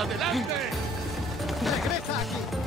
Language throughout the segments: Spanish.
¡Adelante! ¡Regresa aquí!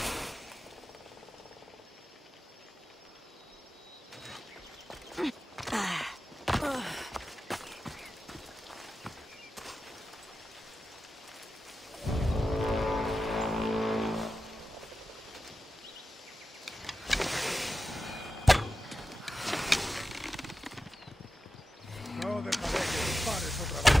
Otra vez.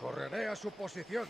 Correré a su posición.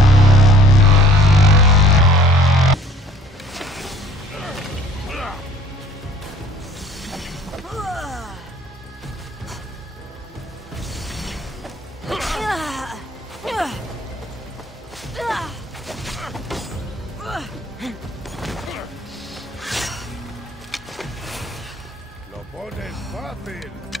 Lo pones fácil.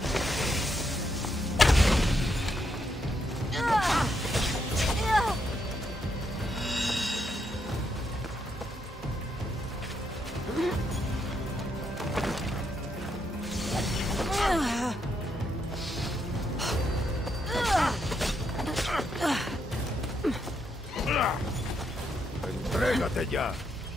か。